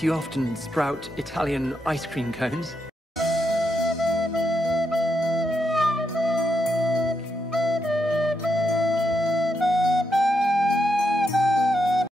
Do you often sprout Italian ice cream cones?